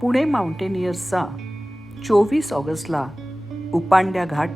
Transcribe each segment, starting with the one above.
पुणे माउंटेनियर्सचा चोवीस ऑगस्टला उपांड्या घाट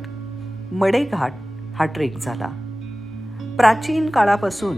मडे घाट हा ट्रेक झाला. प्राचीन काळापासून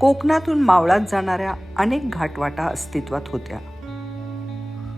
कोकणातून मावळात जाणाऱ्या अनेक घाटवाटा अस्तित्वात होत्या.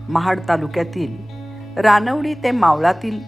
महाड तालुक्यातील रानवडी ते मावळातील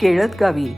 केळत गावी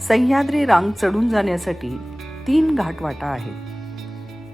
सह्याद्री रांग चढून जाण्यासाठी तीन घाटवाटा आहेत.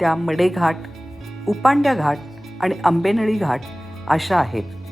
त्या मडे घाट उपांड्या घाट आणि आंबेनळी घाट अशा आहेत.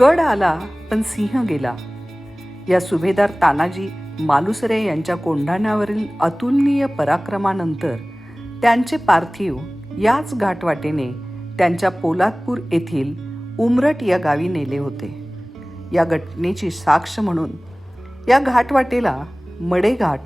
गड आला पण सिंह गेला. या सुभेदार तानाजी मालुसरे यांच्या कोंढाण्यावरील अतुलनीय पराक्रमानंतर त्यांचे पार्थिव याच घाटवाटेने त्यांच्या पोलादपूर येथील उमरट या गावी नेले होते. या घटनेची साक्ष म्हणून या घाटवाटेला मडेघाट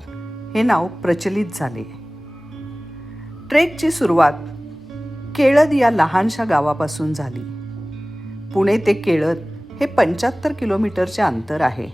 हे नाव प्रचलित झाले. ट्रेकची सुरुवात केळद या लहानशा गावापासून झाली. पुणे ते केळद हे पंच्याहत्तर किलोमीटरचे अंतर आहे.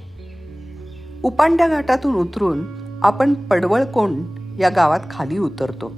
उपांड्या घाटातून उतरून आपण पडवळकोंड या गावात खाली उतरतो.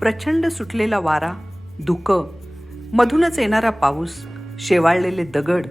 प्रचंड सुटलेला वारा धुकं मधूनच येणारा पाऊस शेवाळलेले दगड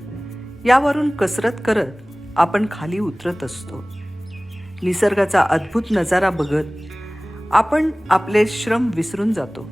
यावरून कसरत करत आपण खाली उतरत असतो. निसर्गाचा अद्भुत नजारा बघत आपण आपले श्रम विसरून जातो.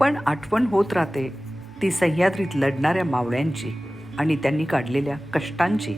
पण आठवण होत राहते ती सह्याद्रीत लढणाऱ्या मावळ्यांची आणि त्यांनी काढलेल्या कष्टांची.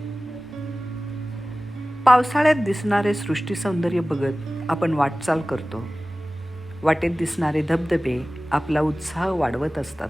पावसाळ्यात दिसणारे सृष्टी सौंदर्य बघत आपण वाटचाल करतो. वाटेत दिसणारे धबधबे आपला उत्साह वाढवत असतात.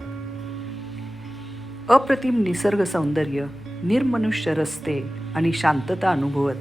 अप्रतिम निसर्ग सौंदर्य निर्मनुष्य रस्ते आणि शांतता अनुभवत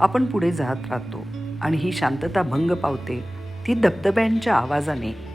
आपण पुढे जात राहतो आणि ही शांतता भंग पावते ती धबधब्यांच्या आवाजाने.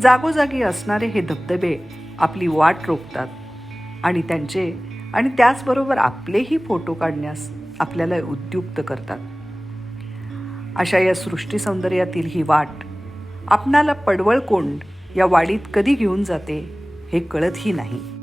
जागोजागी असणारे हे धबधबे आपली वाट रोखतात. आणि त्यांचे आणि त्याचबरोबर आपलेही फोटो काढण्यास आपल्याला उद्युक्त करतात. अशा या सृष्टी सौंदर्यातील ही वाट आपणाला पडवळकोंड या वाडीत कधी घेऊन जाते हे कळतही नाही.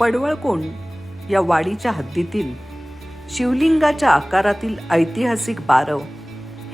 पडवळकोंड या वाडीच्या हद्दीतील शिवलिंगाच्या आकारातील ऐतिहासिक बारव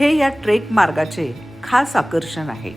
हे या ट्रेक मार्गाचे खास आकर्षण आहे.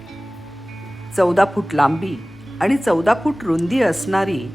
चौदा फूट लांबी आणि चौदा फूट रुंदी असणारी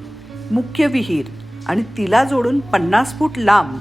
मुख्य विहीर आणि तिला जोडून पन्नास फूट लांब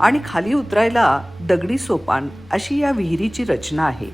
आणि खाली उतरायला दगडी सोपान अशी या विहिरीची रचना आहे.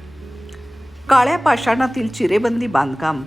काळ्या पाषाणातील चिरेबंदी बांधकाम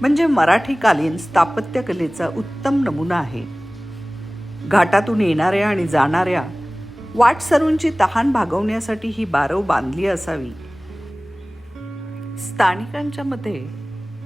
म्हणजे मराठीकालीन स्थापत्यकलेचा उत्तम नमुना आहे. घाटातून येणाऱ्या आणि जाणाऱ्या वाटसरूंची तहान भागवण्यासाठी ही बारव बांधली असावी. स्थानिकांच्या मते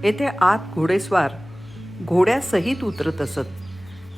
येथे आत घोडेस्वार घोड्यासहित उतरत असत.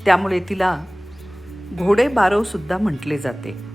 त्यामुळे तिला घोडे बारवसुद्धा म्हटले जाते.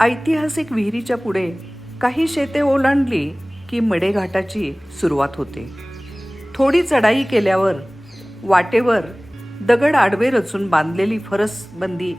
ऐतिहासिक विहिरीच्या पुढे काही शेते ओलांडली की मडेघाटाची सुरुवात होते. थोडी चढाई केल्यावर वाटेवर दगड आडवे रचून बांधलेली फरसबंदी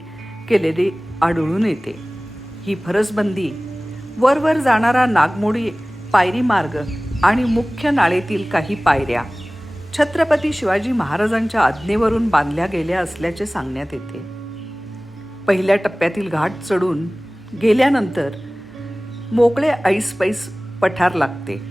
केलेली आढळून येते. ही फरसबंदी वरवर जाणारा नागमोडी पायरी मार्ग आणि मुख्य नाळेतील काही पायऱ्या छत्रपती शिवाजी महाराजांच्या आज्ञेवरून बांधल्या गेल्या असल्याचे सांगण्यात येते. पहिल्या टप्प्यातील घाट चढून गेल्यानंतर मोकळे ऐसपैस पठार लागते.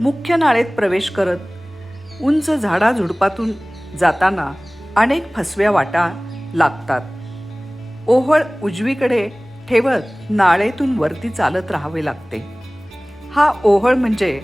मुख्य नाळेत प्रवेश करत उंच झाडाझुडपातून जाताना अनेक फसव्या वाटा लागतात. ओहळ उजवीकडे ठेवत नाळेतून वरती चालत राहावे लागते. हा ओहळ म्हणजे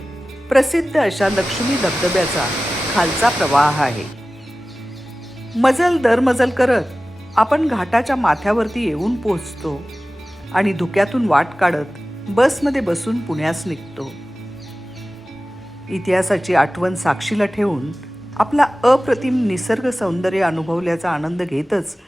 प्रसिद्ध अशा लक्ष्मी धबधब्याचा खालचा प्रवाह आहे. मजल दरमजल करत आपण घाटाच्या माथ्यावरती येऊन पोहोचतो आणि धुक्यातून वाट काढत बसमध्ये बसून पुण्यास निघतो. इतिहासाची आठवण साक्षीला ठेवून आपला अप्रतिम निसर्ग सौंदर्य अनुभवल्याचा आनंद घेतच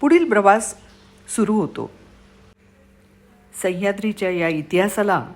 पुढील प्रवास सुरू होतो. सह्याद्रीच्या या इतिहासाला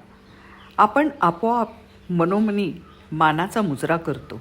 आपण आपोआप मनोमनी मानाचा मुजरा करतो.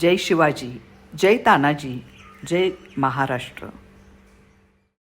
जय शिवाजी जय तानाजी जय महाराष्ट्र.